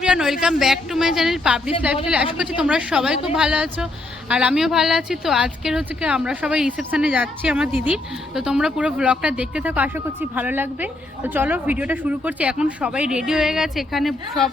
Everyone welcome back to my channel public lifestyle আশা করছি তোমরা সবাই খুব ভালো আছো, আর আমিও ভালো আছি। তো আজকের হচ্ছে কি, আমরা সবাই রিসেপশানে যাচ্ছি আমার দিদির। তো তোমরা পুরো ব্লগটা দেখতে থাকো, আশা করছি ভালো লাগবে। তো চলো ভিডিওটা শুরু করছি, এখন সবাই রেডি হয়ে গেছে, এখানে সব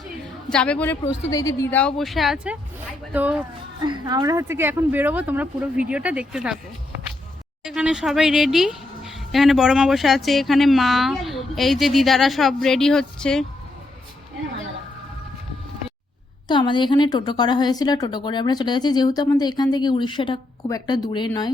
যাবে বলে প্রস্তুত, এই যে দিদাও বসে আছে। তো আমরা হচ্ছে কি, এখন বেরোবো, তোমরা পুরো ভিডিওটা দেখতে থাকো। এখানে সবাই রেডি এখানে বড় মা বসে আছে, এখানে মা, এই যে দিদারা সব রেডি হচ্ছে। তো আমাদের এখানে টোটো করা হয়েছিল। টোটো করে আমরা চলে যাচ্ছি। যেহেতু আমাদের এখান থেকে উড়িষ্যাটা খুব একটা দূরে নয়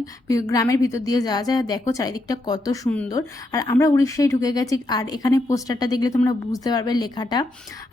গ্রামের ভিতর দিয়ে যাওয়া যায়। দেখো চারিদিকটা কত সুন্দর। আর আমরা উড়িষ্যায় ঢুকে গেছি। আর এখানে পোস্টারটা দেখলে তোমরা বুঝতে পারবে লেখাটা।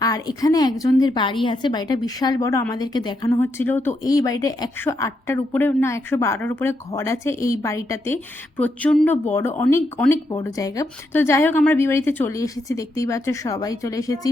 আর এখানে একজনদের বাড়ি আছে। বাড়িটা বিশাল বড়। আমাদেরকে দেখানো হচ্ছিল। তো এই বাড়িটা একশো আটটার উপরে না, একশো বারোটার উপরে ঘর আছে এই বাড়িটাতে। প্রচণ্ড বড়, অনেক অনেক বড় জায়গা। তো যাই হোক, আমরা বিবাড়িতে চলে এসেছি। দেখতেই পাচ্ছ, সবাই চলে এসেছি।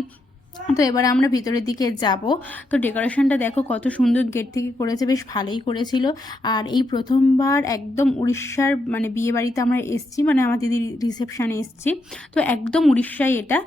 তো এবার আমরা ভিতরের দিকে যাব। তো ডেকোরেশনটা দেখো কত সুন্দর গেট থেকে করেছে, বেশ ভালোই করেছিল। আর এই প্রথমবার একদম উড়িষ্যার মানে বিয়ে বাড়িতে আমরা এসছি মানে আমার দিদির রিসেপশানে এসছি। তো একদম উড়িষ্যায় এটা।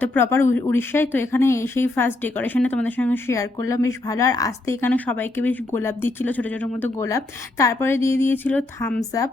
তো প্রপার উড়িষ্যায়। তো এখানে এসেই ফার্স্ট ডেকোরেশনটা তোমাদের সঙ্গে শেয়ার করলাম, বেশ ভালো। আর আসতে এখানে সবাইকে বেশ গোলাপ দিচ্ছিল, ছোটো ছোটো মতো গোলাপ। তারপরে দিয়ে দিয়েছিল থামস আপ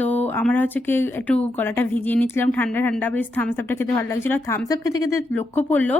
তো আমরা হচ্ছে কি একটু গলাটা ভিজিয়ে নিয়েছিলাম ঠান্ডা ঠান্ডা, বেশ থামস আপটা খেতে ভালো লাগছিল। আর থামস আপ খেতে খেতে লক্ষ্য পড়ল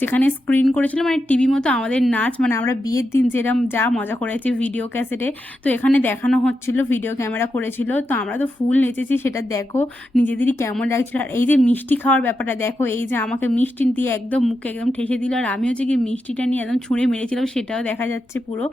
যেখানে স্ক্রিন করেছিল মানে টিভি মতো আমাদের নাচ মানে আমরা বিয়ের দিন যেরকম যা মজা করেছি ভিডিও ক্যাসেটে তো এখানে দেখানো হচ্ছিল ভিডিও ক্যামেরা করেছিল, তো আমরা তো ফুল নেচেছি, সেটা দেখো, নিজেদেরই কেমন লাগছিল, আর এই যে মিষ্টি খাওয়ার ব্যাপারটা দেখো, এই যে আমাকে মিষ্টি দিয়ে একদম মুখে একদম ঠেসে দিল, আর আমি হচ্ছে কি মিষ্টিটা নিয়ে একদম ছুঁড়ে মেরেছিলাম, সেটাও দেখা যাচ্ছে পুরো।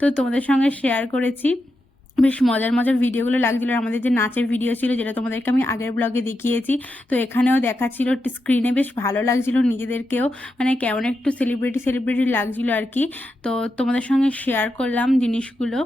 তো তোমাদের সঙ্গে শেয়ার করেছি। বেশ মজার মজার ভিডিওগুলো লাগছিল। আমাদের যে নাচের ভিডিও ছিল, যেটা তোমাদেরকে আমি আগের ব্লগে দেখিয়েছি, তো এখানেও দেখাচ্ছিল স্ক্রিনে বেশ ভালো লাগছিল নিজেদেরকেও। মানে কেমন একটু সেলিব্রিটি সেলিব্রিটি লাগছিল আর কি। তো তোমাদের সঙ্গে শেয়ার করলাম জিনিসগুলো।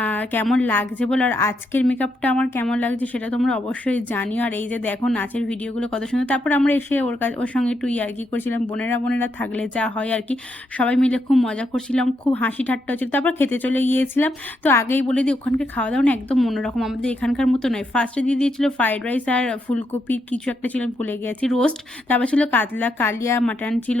কেমন লাগছে বলে? আর আজকের মেকআপটা আমার কেমন লাগছে সেটা তোমরা অবশ্যই জানিও। আর এই যে দেখো নাচের ভিডিওগুলো কত সুন্দর। তারপর আমরা এসে ওর কাছে ওর সঙ্গে একটু ইয়ার্কি করছিলাম। বোনেরা বোনেরা থাকলে যা হয় আর কি। সবাই মিলে খুব মজা করছিলাম, খুব হাসি ঠাট্টা হচ্ছিল। তারপর খেতে চলে গিয়েছিলাম। তো আগেই বলে দিই ওখানকার খাওয়া দাওয়া না একদম অন্যরকম। আমাদের এখানকার মতো নয়। ফার্স্টে দিয়ে দিয়েছিল ফ্রাইড রাইস আর ফুলকপির কিছু একটা ছিল, আমি ভুলে গেছি। রোস্ট তারপর ছিল কাতলা, কালিয়া মাটন ছিল।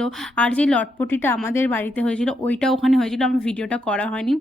আর যে লটপটিটা আমাদের বাড়িতে হয়েছিল, ওইটা ওখানে হয়েছিল। আমার ভিডিওটা করা হয়নি।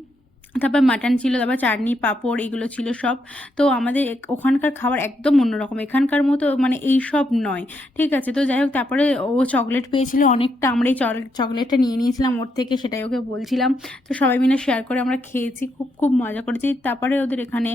তারপর মাটন ছিল, তারপর চাটনি, পাঁপড় এগুলো ছিল সব। তো আমাদের ওখানকার খাবার একদম অন্যরকম। এখানকার মতো মানে এই সব নয়, ঠিক আছে? তো যাই হোক, তারপরে ও চকলেট পেয়েছিল অনেকটা। আমরা এই চকলেটটা নিয়ে নিয়েছিলাম ওর থেকে, সেটাই ওকে বলছিলাম। তো সবাই মিলে শেয়ার করে আমরা খেয়েছি, খুব খুব মজা করেছি। তারপরে ওদের এখানে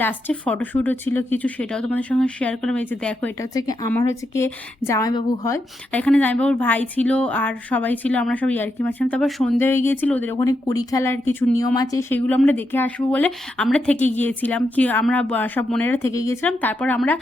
লাস্টে ফটোশ্যুটও ছিল কিছু, সেটাও তোমাদের সঙ্গে শেয়ার করলাম। এই যে দেখো, এটা হচ্ছে কি, আমার হচ্ছে কি জামাইবাবু হয়। আর এখানে জামাইবাবুর ভাই ছিল আর সবাই ছিল, আমরা সব ইয়ার্কি মারছিলাম। তারপর সন্ধে হয়ে গিয়েছিল, ওদের ওখানে কুড়ি খেলার কিছু নিয়ম আছে সেগুলো আমরা দেখে আসব বলে আমরা থেকে গিয়েছিলাম। কি আমরা সব বোনেরা থেকে গিয়েছিলাম, তারপর আমরা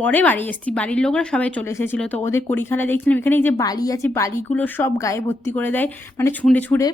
পরে বাড়ি এসেছি। বাড়ির লোকরা সবাই চলে এসেছিল। তো ওদের কড়ি খেলা দেখছিলাম। এখানে যে বালি আছে, বালিগুলো সব গায়ে ভর্তি করে দেয় মানে ছুঁড়ে ছুঁড়ে।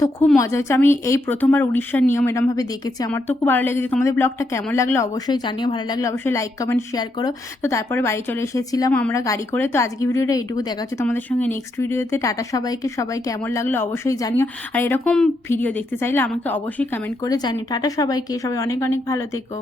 তো খুব মজা হচ্ছে আমি এই প্রথমবার উড়িষ্যার নিয়ম এরমভাবে দেখেছি। আমার তো খুব ভালো লেগেছে। তোমাদের ব্লগটা কেমন লাগল অবশ্যই জানিও। ভালো লাগল অবশ্যই লাইক, কমেন্ট, শেয়ার করো। তো তারপরে বাড়ি চলে এসেছিলাম আমরা গাড়ি করে। তো আজকে ভিডিওটা এইটুকু দেখাচ্ছে তোমাদের সঙ্গে নেক্সট ভিডিওতে। টাটা সবাইকে। সবাই কেমন লাগল অবশ্যই জানিও। আর এরকম ভিডিও দেখতে চাইলে আমাকে অবশ্যই কমেন্ট করে জানিও। টাটা সবাইকে। সবাই অনেক অনেক ভালো থেকো।